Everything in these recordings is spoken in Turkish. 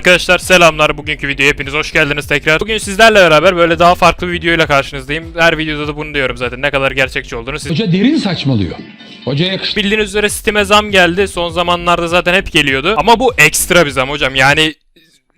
Arkadaşlar selamlar bugünkü videoya hepiniz hoş geldiniz tekrar. Bugün sizlerle beraber böyle daha farklı bir videoyla karşınızdayım. Her videoda da bunu diyorum zaten ne kadar gerçekçi olduğunu. Siz Hoca derin saçmalıyor. Hocaya yakıştı. bildiğiniz üzere Steam'e zam geldi. Son zamanlarda zaten hep geliyordu. Ama bu ekstra bir zam hocam. Yani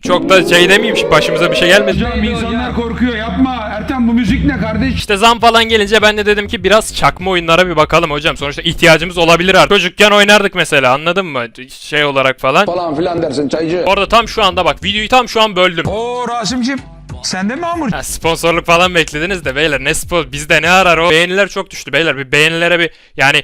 çok da şey demeyeyim başımıza bir şey gelmedi. Hocam insanlar korkuyor yapma. Ertem bu müzik ne kardeş? İşte zam falan gelince ben de dedim ki biraz çakma oyunlara bir bakalım hocam. Sonuçta ihtiyacımız olabilir artık. Çocukken oynardık mesela anladın mı? Şey olarak falan. falan filan dersin çaycı. Orada tam şu anda bak videoyu tam şu an böldüm. Oo Rasim'cim sende mi hamur? Ha, sponsorluk falan beklediniz de beyler ne spor bizde ne arar o beğeniler çok düştü beyler bir beğenilere bir yani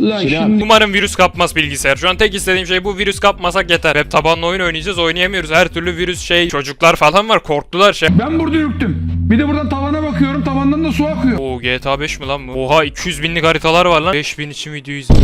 Lan şimdi umarım virüs kapmaz bilgisayar şu an tek istediğim şey bu virüs kapmasak yeter hep tabanlı oyun oynayacağız oynayamıyoruz her türlü virüs şey çocuklar falan var korktular şey ben burada yüktüm. Bir de buradan tavana bakıyorum. Tavandan da su akıyor. Oo GTA 5 mi lan bu? Oha 200 binlik haritalar var lan 5000 için video izle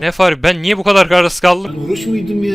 Ne far ben niye bu kadar kararsız kaldım? Oruç muydum ya?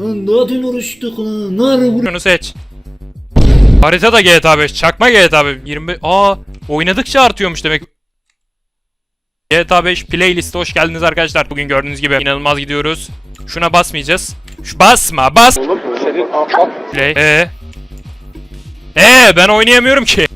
Lan daha dün oruçtuk lan. Ne ara? Şunu seç. Harita da GTA 5. Çakma GTA 5. 25. Aa, oynadıkça artıyormuş demek. GTA 5 playlist'e hoş geldiniz arkadaşlar. Bugün gördüğünüz gibi inanılmaz gidiyoruz. Şuna basmayacağız. Şu basma, bas. Play. Ee. Ee, ben oynayamıyorum ki.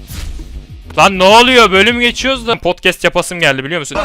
Lan ne oluyor? Bölüm geçiyoruz da podcast yapasım geldi biliyor musun?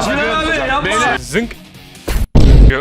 Zınk.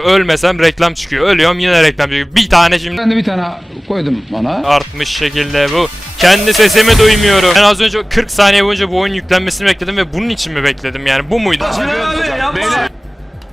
Ölmesem reklam çıkıyor. Ölüyorum yine reklam çıkıyor. Bir tane şimdi Ben de bir tane koydum ona. artmış şekilde bu. Kendi sesimi duymuyorum. Ben az önce 40 saniye boyunca bu oyun yüklenmesini bekledim ve bunun için mi bekledim yani bu muydu?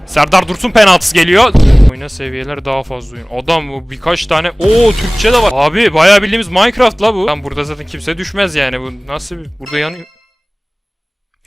Serdar Dursun penaltısı geliyor. Oyuna seviyeler daha fazla oyun. Adam bu birkaç tane. Oo Türkçe de var. Abi bayağı bildiğimiz Minecraft la bu. Lan burada zaten kimse düşmez yani bu. Nasıl bir burada yanıyor.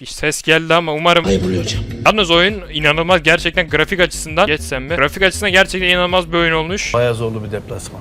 Bir ses geldi ama umarım oluyor hocam. Yalnız oyun inanılmaz gerçekten grafik açısından geçsem mi? Grafik açısından gerçekten inanılmaz bir oyun olmuş. Bayağı zorlu bir deplasman.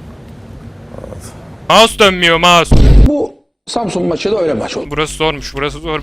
Mouse dönmüyor mouse. Bu Samsun maçı da öyle maç oldu. Burası zormuş, burası zor.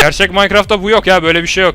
Gerçek Minecraft'ta bu yok ya, böyle bir şey yok.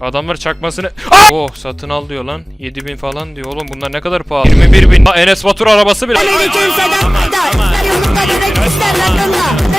Adamlar çakmasını... Oh satın al diyor lan. 7000 falan diyor. Oğlum bunlar ne kadar pahalı? 21 bin. Enes Batur arabası bile.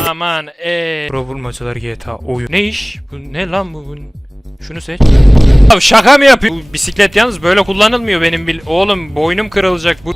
Aman eee. Pro bulmacalar GTA oyun. Ne iş? Bu ne lan bu? bu? Şunu seç. Abi şaka mı yapıyor? Bu bisiklet yalnız böyle kullanılmıyor benim bil. Oğlum boynum kırılacak bu.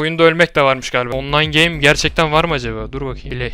Oyunda ölmek de varmış galiba. Online game gerçekten var mı acaba? Dur bakayım. Play.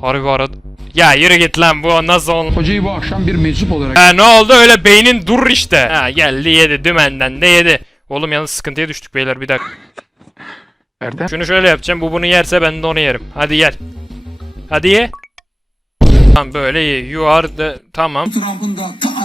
Harbi aradı. Ya yürü git lan bu nasıl olmuş? Hocayı bu akşam bir meczup olarak Ha ne oldu öyle beynin dur işte. Ha geldi yedi dümenden de yedi. Oğlum yalnız sıkıntıya düştük beyler bir dakika. Ertem. Şunu şöyle yapacağım bu bunu yerse ben de onu yerim. Hadi yer. Hadi ye. Tamam böyle ye. You are the... Tamam.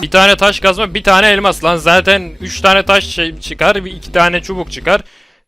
Bir tane taş kazma bir tane elmas lan zaten 3 tane taş şey çıkar bir iki tane çubuk çıkar.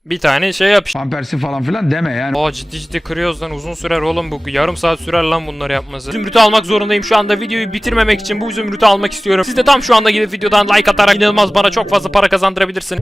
Bir tane şey yap. Pampersi falan filan deme yani. Aa ciddi ciddi kırıyoruz lan uzun sürer oğlum bu yarım saat sürer lan bunları yapması. Zümrüt'ü almak zorundayım şu anda videoyu bitirmemek için bu zümrüt'ü almak istiyorum. Siz de tam şu anda gidip videodan like atarak inanılmaz bana çok fazla para kazandırabilirsin.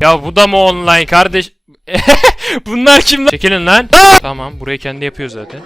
Ya bu da mı online kardeş? Bunlar kim lan? Çekilin lan. tamam burayı kendi yapıyor zaten.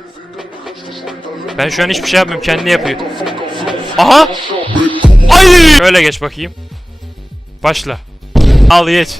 Ben şu an hiçbir şey yapmıyorum kendi yapıyor. Aha! Ay! Şöyle geç bakayım. Başla. Al geç.